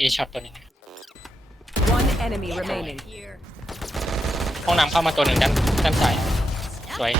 เอช็อตตัวหนึง One enemy remaining. ห้องน้ำเข้ามาตัวหนึ่งด้านด้านซ้ายสวย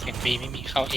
เสียงบีไม่มีเข้าเอ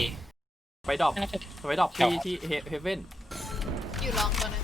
ไปดรอปน่าจะไปดรอปแถวที่ที่เฮเว่นอยู่ลองตัวนึง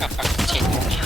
กับฝั่งเช็คตรงนี้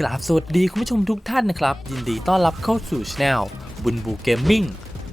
กราบสวัสดีคุณผู้ชมทุกท่านนะครับ ยินดีต้อนรับเข้าสู่ช anel บุญบูเกมมิ่ง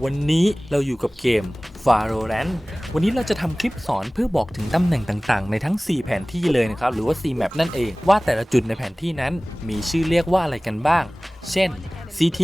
วันนี้เราอยู่กับเกม Valorant วันนี้เราจะทำคลิปสอนเพื่อบอกถึงตำแหน่งต่างๆ ในทั้ง 4 แผนที่เลยนะครับ หรือว่า 4 map นั่นเอง ว่าแต่ละจุดในแผนที่นั้นมีชื่อเรียกว่าอะไรกันบ้าง เช่น CT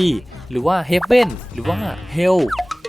หรือว่า Heaven หรือว่า Hell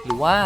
หรือว่า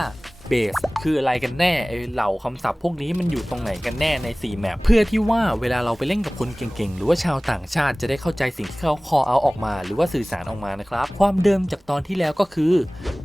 เบสคืออะไรกันแน่ไอเหล่าคำศัพท์พวกนี้มันอยู่ตรงไหนกันแน่ใน 4 แมปเพื่อที่ว่าเวลาเราไปเล่นกับคนเก่งๆ หรือว่าชาวต่างชาติจะได้เข้าใจสิ่งที่เขาคอเอาออกมา หรือว่าสื่อสารออกมานะครับ ความเดิมจากตอนที่แล้วก็คือ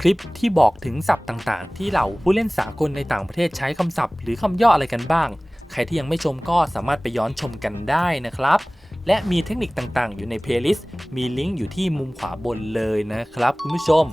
คลิปที่บอกถึงศัพท์ต่างๆ ที่เหล่าผู้เล่นสากลในต่างประเทศใช้คำศัพท์ หรือคำย่ออะไรกันบ้าง ใครที่ยังไม่ชมก็สามารถไปย้อนชมกันได้นะครับและมีเทคนิคต่างๆ อยู่ในเพลย์ลิสต์ มีลิงก์อยู่ที่มุมขวาบนเลยนะครับ คุณผู้ชม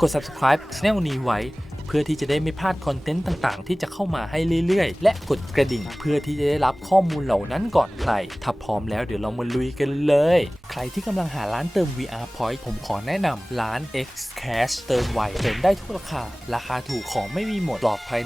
กด subscribe channel นี้ไว้ เพื่อที่จะได้ไม่พลาดคอนเทนต์ต่างๆ ที่จะเข้ามาให้เรื่อยๆ และกดกระดิ่งเพื่อที่จะได้รับข้อมูลเหล่านั้นก่อนใคร ถ้าพร้อมแล้วเดี๋ยวเรามาลุยกันเลย ใครที่กำลังหาร้านเติม VR Point ผมขอแนะนำร้าน X Cash เติมไวเติมได้ทุกราคา ราคาถูกของไม่มีหมดปลอดภัย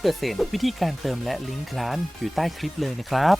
100%วิธีการเติมและลิงก์ร้านอยู่ใต้คลิปเลยนะครับ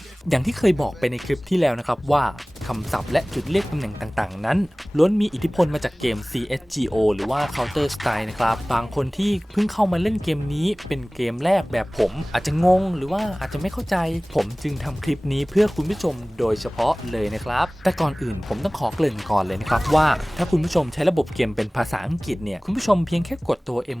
อย่างที่เคยบอกไปในคลิปที่แล้วนะครับว่า คำศัพท์และจุดเรียกตำแหน่งต่างๆ นั้น ล้วนมีอิทธิพลมาจากเกม CSGO หรือว่า Counter Strike นะครับ บางคนที่เพิ่งเข้ามาเล่นเกมนี้เป็นเกมแรกแบบผม อาจจะงงหรือว่าอาจจะไม่เข้าใจ ผมจึงทำคลิปนี้เพื่อคุณผู้ชมโดยเฉพาะเลยนะครับ แต่ก่อนอื่นผมต้องขอเกริ่นก่อนเลยนะครับว่าถ้าคุณผู้ชมใช้ระบบเกมเป็นภาษาอังกฤษเนี่ยคุณผู้ชมเพียงแค่กดตัว M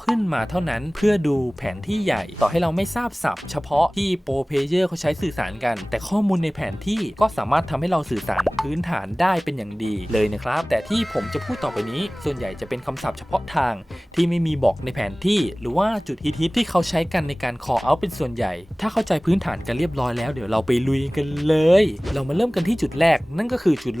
ขึ้นมาเท่านั้นเพื่อดูแผนที่ใหญ่ ต่อให้เราไม่ทราบศัพท์ เฉพาะที่โปรเพเยอร์เขาใช้สื่อสารกัน แต่ข้อมูลในแผนที่ก็สามารถทำให้เราสื่อสารพื้นฐานได้เป็นอย่างดีเลยนะครับ แต่ที่ผมจะพูดต่อไปนี้ ส่วนใหญ่จะเป็นคำศัพท์เฉพาะทางที่ไม่มีบอกในแผนที่ หรือว่าจุดฮิตๆที่เขาใช้กันในการ call out เป็นส่วนใหญ่ ถ้าเข้าใจพื้นฐานกันเรียบร้อยแล้วเดี๋ยวเราไปลุยกันเลย เรามาเริ่มกันที่จุดแรก นั่นก็คือจุดเ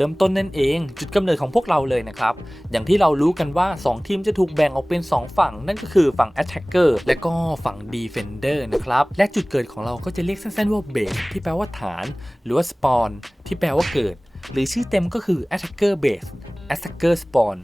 ริ่มต้นนั่นเอง จุดกำเนิดของพวกเราเลยนะครับ อย่างที่เรารู้กันว่า 2 ทีมจะถูกแบ่งออกเป็น 2 ฝั่ง นั่นก็คือฝั่ง attacker และก็ฝั่ง defender นะครับ และจุดเกิดของเราก็จะเรียกสั้นๆว่า base ที่แปลว่าฐาน หรือว่า spawn ที่แปลว่าเกิด หรือชื่อเต็มก็คือ attacker base attacker spawn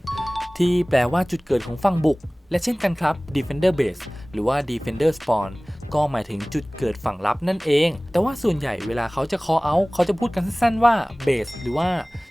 ที่แปลว่าจุดเกิดของฝั่งบุก และเช่นกันครับ defender base หรือว่า defender spawn ก็หมายถึงจุดเกิดฝั่งลับนั่นเอง แต่ว่าส่วนใหญ่เวลาเขาจะ call out เขาจะพูดกันสั้นๆว่า base หรือว่า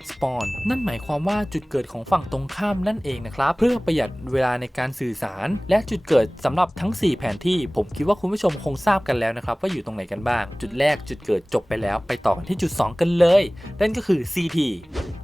spawn นั่นหมายความว่าจุดเกิดของฝั่งตรงข้ามนั่นเองนะครับ เพื่อประหยัดเวลาในการสื่อสาร และจุดเกิดสำหรับทั้ง 4 แผนที่ ผมคิดว่าคุณผู้ชมคงทราบกันแล้วนะครับ ว่าอยู่ตรงไหนกันบ้าง จุดแรกจุดเกิดจบไปแล้ว ไปต่อกันที่จุด 2 กันเลย นั่นก็คือ CT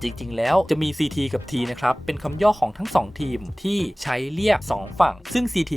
จริงๆ แล้วจะมี CT กับ T นะครับ เป็นคำย่อของทั้ง 2 ทีมที่ใช้เรียก 2 ฝั่ง ซึ่ง CT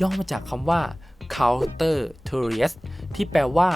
ย่อมาจากคำว่า counter terrorist ที่แปลว่า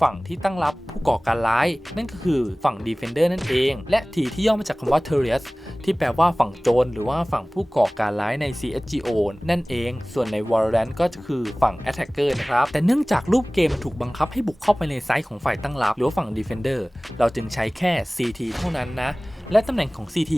ฝั่งที่ตั้งรับผู้ก่อการร้าย นั่นก็คือฝั่ง defender นั่นเอง และ T ที่ย่อมาจากคำว่า terrorist ที่แปลว่าฝั่งโจรหรือว่าฝั่งผู้ก่อการร้ายใน CSGO นั่นเอง ส่วนใน Valorant ก็คือฝั่ง attacker นะครับ แต่เนื่องจากรูปเกมถูกบังคับให้บุกเข้าไปในไซต์ของฝ่ายตั้งรับ หรือฝั่ง defender เราจึงใช้แค่ CT เท่านั้นนะ และตำแหน่งของ CT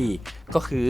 ก็คือ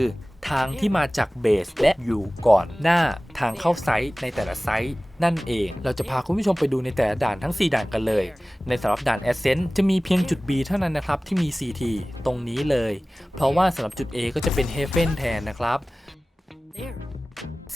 ทางที่มาจากเบสและอยู่ก่อนหน้าทางเข้าไซต์ในแต่ละไซต์นั่นเอง เราจะพาคุณผู้ชมไปดูในแต่ละด่านทั้ง 4 ด่านกันเลย ในสำหรับด่าน Ascent จะมีเพียงจุด B เท่านั้นนะครับที่มี CT ตรงนี้เลย เพราะว่าสำหรับจุด A ก็จะเป็น Heaven แทนนะครับ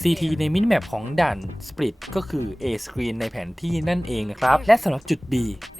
CT ในมินิแมปของด่าน Split ก็คือ A Screen ในแผนที่นั่นเองนะครับ และสำหรับจุด B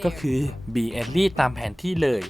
ก็คือ B Alley ตามแผนที่เลย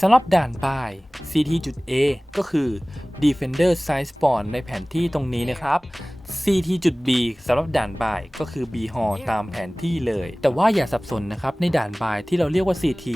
สำหรับด่านปลาย CT จุด A ก็คือ Defender Side Spawn ในแผนที่ตรงนี้นะครับ CT จุด B สำหรับด่านบ่ายก็คือ B Hall ตามแผนที่เลย แต่ว่าอย่าสับสนนะครับในด่านบ่ายที่เราเรียกว่า CT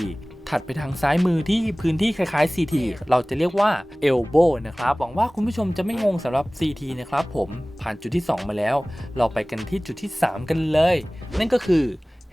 ถัดไปทางซ้ายมือที่พื้นที่คล้ายๆ CT เราจะเรียกว่า Elbow นะครับ หวังว่าคุณผู้ชมจะไม่งงสำหรับ CT นะครับผมผ่านจุดที่ 2 มาแล้ว เราไปกันที่จุดที่ 3 กันเลย นั่นก็คือ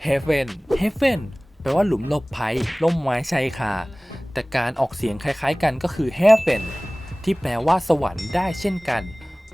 Heaven Heaven แปลว่าหลุมหลบภัยล่มไม้ชายคา แต่การออกเสียงคล้ายๆกันก็คือ heaven ที่แปลว่าสวรรค์ได้เช่นกัน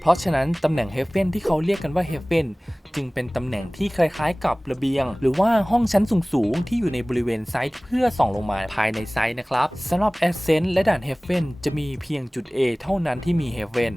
เพราะฉะนั้นตำแหน่งเฮฟเ e นที่เขาเรียกกันว่าเฮฟเ e นจึงเป็นตำแหน่งที่คล้ายๆกับระเบียง หรือว่าห้องชั้นสูงๆ ที่อยู่ในบริเวณไซต์เพื่อส่องลงมาภายในไซต์นะครับสำหรับ Ascent และด่านเฮฟเ e นจะมีเพียงจุด A เท่านั้นที่มีเฮฟเ e น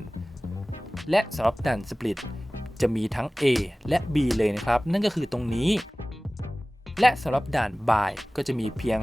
และสำหรับด่านสปลิตจะมีทั้ง A และ B เลยนะครับ นั่นก็คือตรงนี้ และสำหรับด่านบายก็จะมีเพียง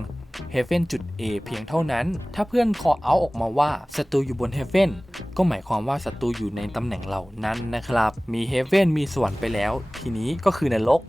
Heaven จุด A เพียงเท่านั้น ถ้าเพื่อนคอเอาออกมาว่าศัตรูอยู่บน Heaven ก็หมายความว่าศัตรูอยู่ในตำแหน่งเหล่านั้นนะครับ มี Heaven มีสวรรค์ไปแล้ว ทีนี้ก็คือนรก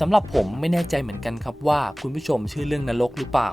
สำหรับผมไม่แน่ใจเหมือนกันครับว่าคุณผู้ชมชื่อเรื่องนรกหรือเปล่า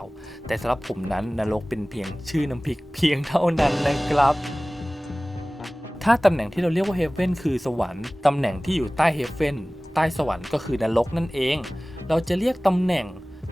แต่สำหรับผมนั้นนรกเป็นเพียงชื่อน้ำพริกเพียงเท่านั้นนะครับถ้าตำแหน่งที่เราเรียกว่า Heaven คือสวรรค์ ตำแหน่งที่อยู่ใต้ Heaven ใต้สวรรค์ก็คือนรกนั่นเอง เราจะเรียกตำแหน่ง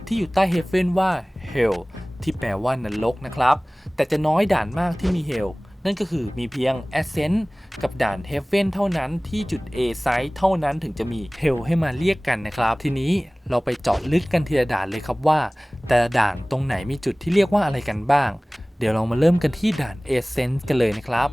ที่อยู่ใต้ Heaven ว่า Hell ที่แปลว่านรกนะครับ แต่จะน้อยด่านมากที่มี Hell นั่นก็คือมีเพียง Ascent กับด่าน Heaven เท่านั้นที่จุด A site เท่านั้นถึงจะมี Hell ให้มาเรียกกันนะครับ ทีนี้เราไปเจาะลึกกันทีละด่านเลยครับว่า แต่ละด่านตรงไหนมีจุดที่เรียกว่าอะไรกันบ้าง เดี๋ยวเรามาเริ่มกันที่ด่าน Ascent กันเลยนะครับ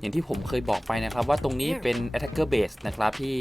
อย่างที่ผมเคยบอกไปนะครับ ว่าตรงนี้เป็น attacker base นะครับที่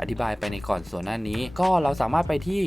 อธิบายไปในก่อนส่วนหน้านี้ ก็เราสามารถไปที่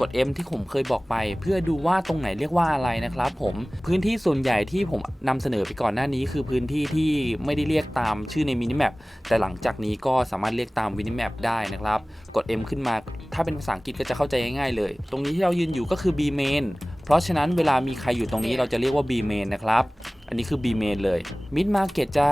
กด M ที่ผมเคยบอกไป เพื่อดูว่าตรงไหนเรียกว่าอะไรนะครับ ผมพื้นที่ส่วนใหญ่ที่ผมนำเสนอไปก่อนหน้านี้คือพื้นที่ที่ไม่ได้เรียกตามชื่อในมินิแมปแต่หลังจากนี้ก็สามารถเรียกตามมินิแมปได้นะครับ กด M ขึ้นมา ถ้าเป็นภาษาอังกฤษก็จะเข้าใจง่ายๆเลย ตรงนี้ที่เรายืนอยู่ก็คือ B main เพราะฉะนั้นเวลามีใครอยู่ตรงนี้เราจะเรียกว่า B main นะครับ อันนี้คือ B main เลย Mid Market จะ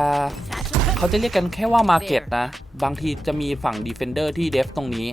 เขาจะเรียกกันแค่ว่า Market นะ บางทีจะมีฝั่ง Defender ที่ Def ตรงนี้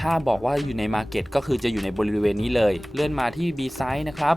ถ้าบอกว่าอยู่ใน Market ก็คือจะอยู่ในบริเวณนี้เลย เลื่อนมาที่ B side นะครับ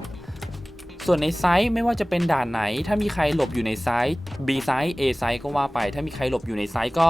ส่วนในไซส์ไม่ว่าจะเป็นด่านไหน ถ้ามีใครหลบอยู่ในไซส์ B ไซส์ A ไซส์ก็ว่าไป ถ้ามีใครหลบอยู่ในไซส์ก็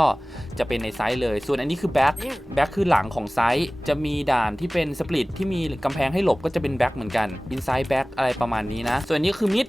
จะเป็นในไซส์เลย ส่วนอันนี้คือ Back Back คือหลังของไซส์จะมีด่านที่เป็นสปลิตที่มีกำแพงให้หลบก็จะเป็น Back เหมือนกัน Inside Back อะไรประมาณนี้นะ ส่วนนนี้คือ Mid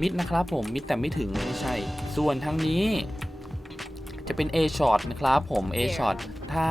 มิดนะครับผมมิดแต่ไม่ถึงไม่ใช่ ส่วนทางนี้ จะเป็น A shot นะครับผม A shot ถ้า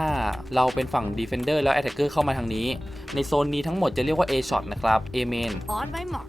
เราเป็นฝั่ง defender แล้ว attacker เข้ามาทางนี้ ในโซนนี้ทั้งหมดจะเรียกว่า A shot นะครับ A main On my mark.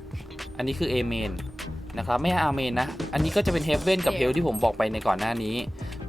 อันนี้คือ A main นะครับไม่ใช่ R main นะ อันนี้ก็จะเป็น Heaven กับ Hell ที่ผมบอกไปในก่อนหน้านี้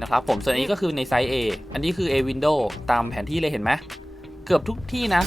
นะครับผมส่วนอันนี้ก็คือในไซส์ A อันนี้คือ A window ตามแผนที่เลยเห็นไหมเกือบทุกที่นะ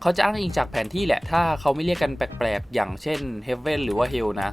เขาจะอ้างอิงจากแผนที่แหละ ถ้าเขาไม่เรียกกันแปลกๆ อย่างเช่น Heaven หรือว่า Hell นะ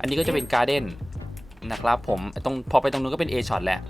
อันนี้ก็จะเป็น Garden นะครับผมตรงพอไปตรงนู้นก็เป็น A shot แหละ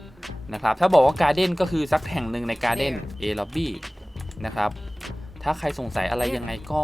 นะครับถ้าบอกว่า Garden ก็คือสักแห่งหนึ่งใน Garden A lobby นะครับถ้าใครสงสัยอะไรยังไงก็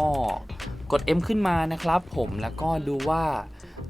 กด M ขึ้นมานะครับ ผมแล้วก็ดูว่า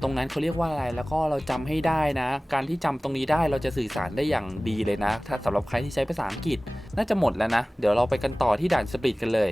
ตรงนั้นเขาเรียกว่าอะไรแล้วก็เราจำให้ได้นะ การที่จำตรงนี้ได้เราจะสื่อสารได้อย่างดีเลยนะ ถ้าสำหรับใครที่ใช้ภาษาอังกฤษน่าจะหมดแล้วนะ เดี๋ยวเราไปกันต่อที่ด่านสปริตกันเลย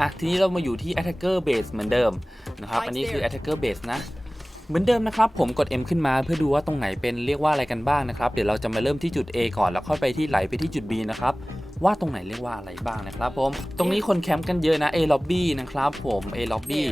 อะทีนี้เรามาอยู่ที่ attacker base เหมือนเดิมนะครับอันนี้คือ attacker base นะเหมือนเดิมนะครับผมกด M ขึ้นมาเพื่อดูว่าตรงไหนเป็นเรียกว่าอะไรกันบ้างนะครับ เดี๋ยวเราจะมาเริ่มที่จุด A ก่อนแล้วค่อยไปที่ไหลไปที่จุด B นะครับว่าตรงไหนเรียกว่าอะไรบ้างนะครับผม ตรงนี้คนแคมป์กันเยอะนะ A lobby นะครับผม A lobby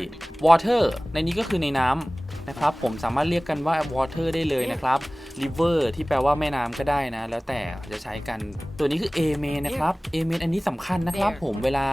water ในนี้ก็คือในน้ำนะครับผมสามารถเรียกกันว่า water ได้เลยนะครับ river ที่แปลว่าแม่น้ำก็ได้นะ แล้วแต่จะใช้กันตัวนี้คือ A main นะครับ A main อันนี้สำคัญนะครับ ผมเวลา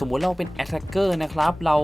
สมมุติเราเป็น attacker นะครับ เรา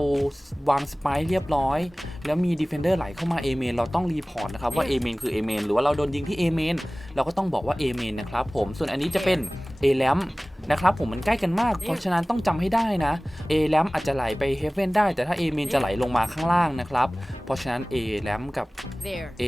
วางสไปเรียบร้อย แล้วมี defender ไหลเข้ามา A main เราต้องรีพอร์ตนะครับว่า A main คือ A main หรือว่าเราโดนยิงที่ A main เราก็ต้องบอกว่า A main นะครับผมส่วนอันนี้จะเป็น A lamp นะครับผมมันใกล้กันมาก เพราะฉะนั้นต้องจำให้ได้นะ A lamp อาจจะไหลไป heaven ได้แต่ถ้า A main จะไหลลงมาข้างล่างนะครับ เพราะฉะนั้น A lamp กับ There. A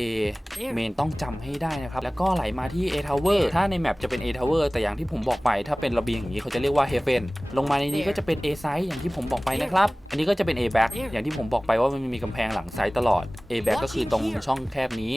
main ต้องจำให้ได้นะครับ แล้วก็ไหลมาที่ A tower ถ้าในแมปจะเป็น A tower แต่อย่างที่ผมบอกไป ถ้าเป็นระเบียงอย่างนี้เขาจะเรียกว่า heaven ลงมาในนี้ก็จะเป็น A side อย่างที่ผมบอกไปนะครับ อันนี้ก็จะเป็น A back อย่างที่ผมบอกไปว่ามันมีกำแพงหลังไซด์ตลอด A back ก็คือตรงช่องแคบนี้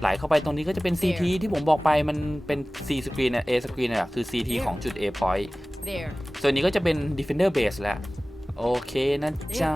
ไหลเข้าไปตรงนี้ก็จะเป็น CT ที่ผมบอกไปมันเป็น C screen เนี่ย A screen เนี่ยคือ CT ของจุด A point There. ส่วนนี้ก็จะเป็น Defender Base แหละโอเคนะจ๊ะ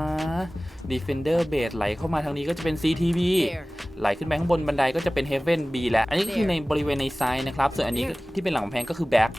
Defender Base ไหลเข้ามาทางนี้ก็จะเป็น CTB There. ไหลขึ้นไปข้างบนบันไดก็จะเป็น Heaven B แล้ว อันนี้ก็คือในบริเวณในซ้ายนะครับ ส่วนอันนี้ที่เป็นหลังกำแพงก็คือ Back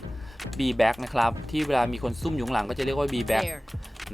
B Back นะครับ ที่เวลามีคนซุ่มอยู่ข้างหลังก็จะเรียกว่า B Back There.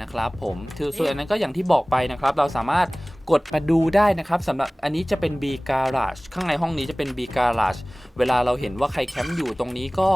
นะครับผมคือส่วนอันนั้นก็อย่างที่บอกไปนะครับ เราสามารถกดมาดูได้นะครับสำหรับอันนี้จะเป็น B Garage ข้างในห้องนี้จะเป็น B Garage เวลาเราเห็นว่าใครแคมป์อยู่ตรงนี้ก็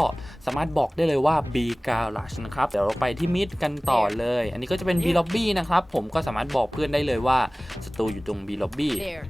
สามารถบอกได้เลยว่า B Garage นะครับเดี๋ยวเราไปที่มิดกันต่อเลย อันนี้ก็จะเป็น B Lobby นะครับ ผมก็สามารถบอกเพื่อนได้เลยว่าศัตรูอยู่ตรง B Lobby There.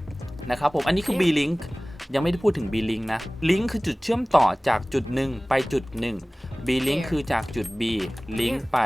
นะครับผมอันนี้คือ B Link ยังไม่ได้พูดถึง B Link นะ Link คือจุดเชื่อมต่อจากจุดหนึ่งไปจุดหนึ่ง B Link คือจากจุด B Link ไป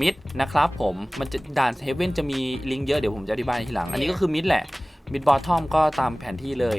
Mid นะครับผมมันจะด่าน Heaven จะมีลิงก์เยอะเดี๋ยวผมจะอธิบายทีหลัง อันนี้ก็คือ Mid แหละ Mid Bottom ก็ตามแผนที่เลย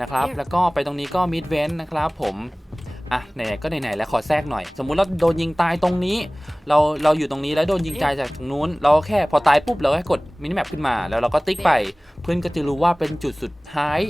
นะครับ แล้วก็ไปตรงนี้ก็ Mid Vent นะครับผม อะไหนๆก็ไหนๆแล้วขอแทรกหน่อย สมมุติเราโดนยิงตายตรงนี้ เราเราอยู่ตรงนี้แล้วโดนยิงตายจากตรงนู้น เราแค่พอตายปุ๊บเราก็แค่กดมินิแมปขึ้นมา แล้วเราก็ติ๊กไปเพื่อนก็จะรู้ว่าเป็นจุดสุดท้าย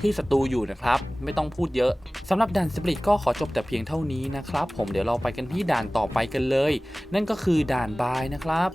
ที่ศัตรูอยู่นะครับ ไม่ต้องพูดเยอะสำหรับด่านสปริตก็ขอจบแต่เพียงเท่านี้นะครับ ผมเดี๋ยวเราไปกันที่ด่านต่อไปกันเลย นั่นก็คือด่านบายนะครับ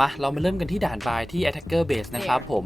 มาเรามาเริ่มกันที่ด่านบายที่ Attacker Base นะครับผม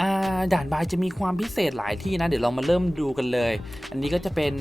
อ่าด่านบายจะมีความพิเศษหลายที่นะ เดี๋ยวเรามาเริ่มดูกันเลย อันนี้ก็จะเป็น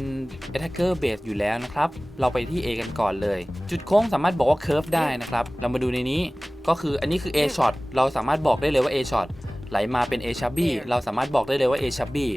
Attacker Base อยู่แล้วนะครับ เราไปที่ A กันก่อนเลย จุดโค้งสามารถบอกว่า Curve ได้นะครับ เรามาดูในนี้ก็คืออันนี้คือ A shot เราสามารถบอกได้เลยว่า A shot ไหลมาเป็น A chubby เราสามารถบอกได้เลยว่า A chubby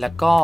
แล้วก็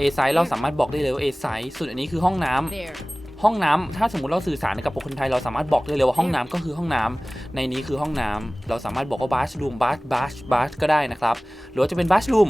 A side เราสามารถบอกได้เลยว่า A side ส่วนอันนี้คือห้องน้ำ There. ห้องน้ำถ้าสมมติเราสื่อสารกับคนไทยเราสามารถบอกได้เลยว่าห้องน้ำก็คือห้องน้ำในนี้คือห้องน้ำเราสามารถบอกว่าบัสรูมบัสบัสบัสก็ได้นะครับ หรือว่าจะเป็นบัสรูม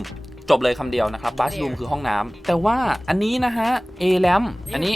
จบเลยคำเดียวนะครับบัสรูมคือห้องน้ำแต่ว่าอันนี้นะฮะ A แลมอันนี้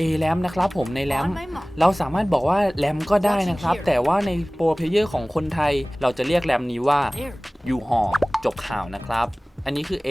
A แลมนะครับผมในแลม On my mark. เราสามารถบอกว่าแรมก็ได้นะครับ แต่ว่าในโปรเพลเยอร์ของคนไทย เราจะเรียกแรมนี้ว่า There. ยูหอจบข่าวนะครับ อันนี้คือ A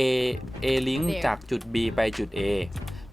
A link จากจุด B ไปจุด A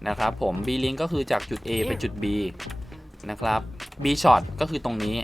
นะครับผม B link ก็คือจากจุด A ไปจุด B นะครับ B short ก็คือตรงนี้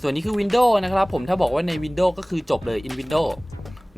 ส่วนนี้คือ Windows นะครับผมถ้าบอกว่าใน Windows ก็คือจบเลย in Windows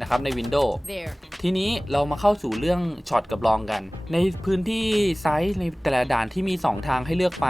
นะครับใน Windows There. ทีนี้เรามาเข้าสู่เรื่องช็อตกับลองกัน ในพื้นที่ไซส์ในแต่ละด่านที่มี 2 ทางให้เลือกไป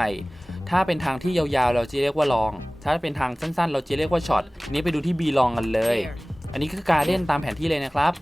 ถ้าเป็นทางที่ยาวๆ เราจะเรียกว่าลอง ถ้าเป็นทางสั้นๆ เราจะเรียกว่าช็อตทีนี้ไปดูที่ B ลองกันเลย There. อันนี้คือการ์เด้นตามแผนที่เลยนะครับ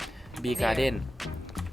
B Garden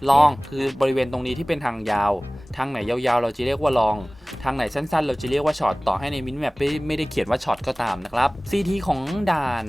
ลองคือบริเวณตรงนี้ที่เป็นทางยาว ทางไหนยาวๆ เราจะเรียกว่าลอง ทางไหนสั้นๆ เราจะเรียกว่าช็อตต่อให้ในมินิแมปไม่ได้เขียนว่าช็อตก็ตามนะครับ CT ของด่าน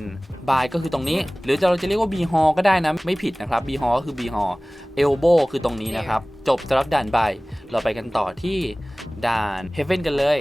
บายก็คือตรงนี้ หรือเราจะเรียกว่า B Hall ก็ได้นะไม่ผิดนะครับ B Hall ก็คือ B Hall Elbow คือตรงนี้นะครับจบสำหรับด่านบายเราไปกันต่อที่ด่านเฮเว่นกันเลย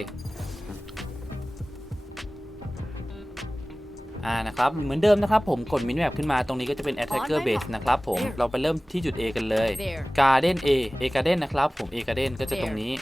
อ่านะครับเหมือนเดิมนะครับผมกดมินิแมปขึ้นมาตรงนี้ก็จะเป็น attacker base นะครับผมเราไปเริ่มที่จุด A กันเลย There. garden A A garden นะครับผม A garden ก็จะตรงนี้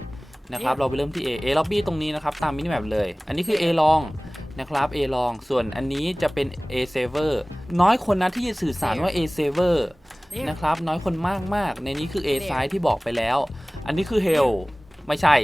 นะครับเราไปเริ่มที่ A A lobby ตรงนี้นะครับตามมินิแมปเลย อันนี้คือ A long นะครับ A long ส่วนอันนี้จะเป็น A saver น้อยคนนะที่จะสื่อสารว่า A saver There. นะครับน้อยคนมากมากๆในนี้คือ A side ที่บอกไปแล้ว อันนี้คือ hell ไม่ใช่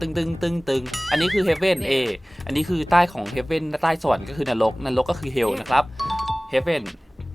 ตึงตึงตึงตึงอันนี้คือ heaven A อันนี้คือใต้ของ heaven ใต้สวรรค์ก็คือนรกนรกก็คือ hell นะครับ heaven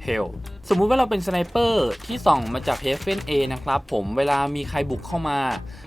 hell สมมุติว่าเราเป็นสไนเปอร์ที่ส่องมาจาก heaven A นะครับผมเวลามีใครบุกเข้ามา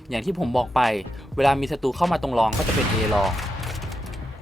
อย่างที่ผมบอกไป เวลามีศัตรูเข้ามาตรงรองก็จะเป็น A รอง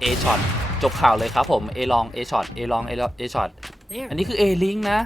A shot จบข่าวเลยครับผม A รอง A shot A รอง A A shot There. อันนี้คือ A link นะ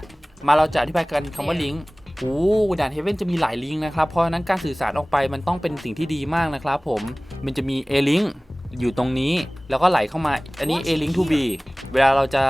มาเราจะอธิบายกันคำว่า link โอ้ด่านเฮเว่นจะมีหลายลิงก์นะครับ เพราะฉะนั้นการสื่อสารออกไปมันต้องเป็นสิ่งที่ดีมากนะครับผม มันจะมี A link อยู่ตรงนี้แล้วก็ไหลเข้ามา อันนี้ A link to B เวลาเราจะ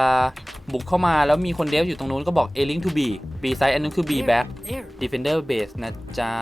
บุกเข้ามาแล้วมีคนเดฟอยู่ตรงนู้นก็บอก A link to B B side อันนั้นคือ B back There. defender base นะจ๊ะ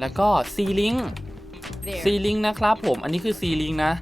แล้วก็ C link There. C link นะครับผม อันนี้คือ C link นะ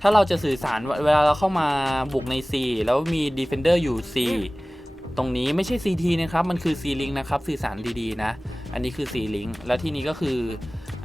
ถ้าเราจะสื่อสารเวลาเราเข้ามาบุกใน C แล้วมี defender อยู่ C ตรงนี้ไม่ใช่ CT นะครับ มันคือ C link นะครับสื่อสารดีๆนะ อันนี้คือ C link แล้วที่นี้ก็คือ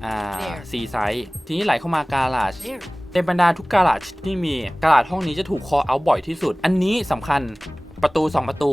อ่า There. C side ทีนี้ไหลเข้ามา garage There. ในบรรดาทุกการาจที่มีการาจห้องนี้จะถูกคอเอาบ่อยที่สุด อันนี้สำคัญประตู 2 ประตู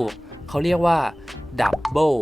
เขาเรียกว่าดับเบิล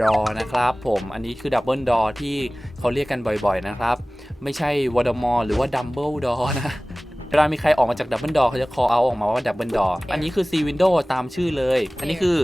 ดอนะครับผมอันนี้คือดับเบิลดอที่เขาเรียกกันบ่อยๆนะครับ ไม่ใช่วอดมอหรือว่าดัมเบิลดอนะ เวลามีใครออกมาจากดับเบิลดอเขาจะ call out ออกมาว่าดับเบิลดออันนี้คือ C window ตามชื่อเลย อันนี้คือ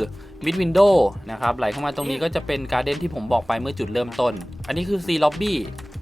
mid window นะครับ ไหลเข้ามาตรงนี้ก็จะเป็นการ์เด้นที่ผมบอกไปเมื่อจุดเริ่มต้น อันนี้คือ C lobby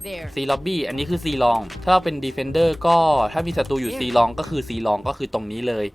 There. C lobby อันนี้คือ C long ถ้าเราเป็น defender ก็ถ้ามีศัตรูอยู่ C long ก็คือ C long ก็คือตรงนี้เลย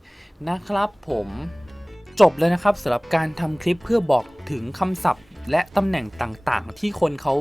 นะครับผมจบเลยนะครับสำหรับการทำคลิปเพื่อบอกถึงคำศัพท์ และตำแหน่งต่างๆ ที่คนเขา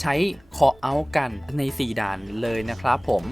ใช้ call out กันใน 4 ด่านเลยนะครับผม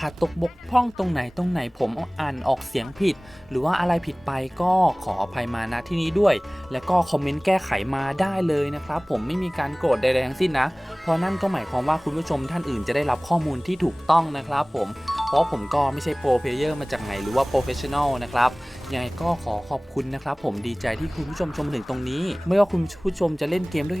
ขาดตกบกพร่องตรงไหนตรงไหนผมอ่านออกเสียงผิด หรือว่าอะไรผิดไปก็ขออภัยมาณที่นี้ด้วย แล้วก็คอมเมนต์แก้ไขมาได้เลยนะครับ ผมไม่มีการโกรธใดๆทั้งสิ้นนะ เพราะนั่นก็หมายความว่าคุณผู้ชมท่านอื่นจะได้รับข้อมูลที่ถูกต้องนะครับ ผมเพราะผมก็ไม่ใช่โปรเพลเยอร์มาจากไหนหรือว่าโปรเฟชชั่นอลนะครับยังไงก็ขอขอบคุณนะครับ ผมดีใจที่คุณผู้ชมชมถึงตรงนี้ ไม่ว่าคุณผู้ชมจะเล่นเกมด้วย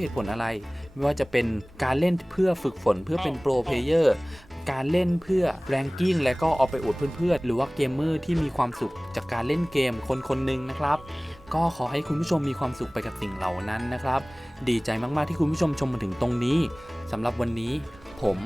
เหตุผลอะไร ไม่ว่าจะเป็นการเล่นเพื่อฝึกฝนเพื่อเป็นโปรเพลเยอร์ การเล่นเพื่อแรงกิ้งและก็เอาไปอวดเพื่อนๆ หรือว่าเกมเมอร์ที่มีความสุขจากการเล่นเกมคนคนหนึ่งนะครับ ก็ขอให้คุณผู้ชมมีความสุขไปกับสิ่งเหล่านั้นนะครับ ดีใจมากๆที่คุณผู้ชมชมมาถึงตรงนี้สำหรับวันนี้ ผม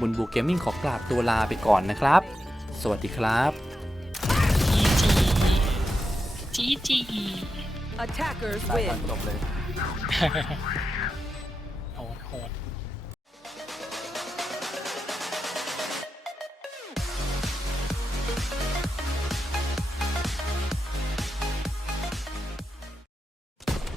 บุญบูเกมมิ่งขอกราบตัวลาไปก่อนนะครับ สวัสดีครับจีจี Attackers win. จบเลย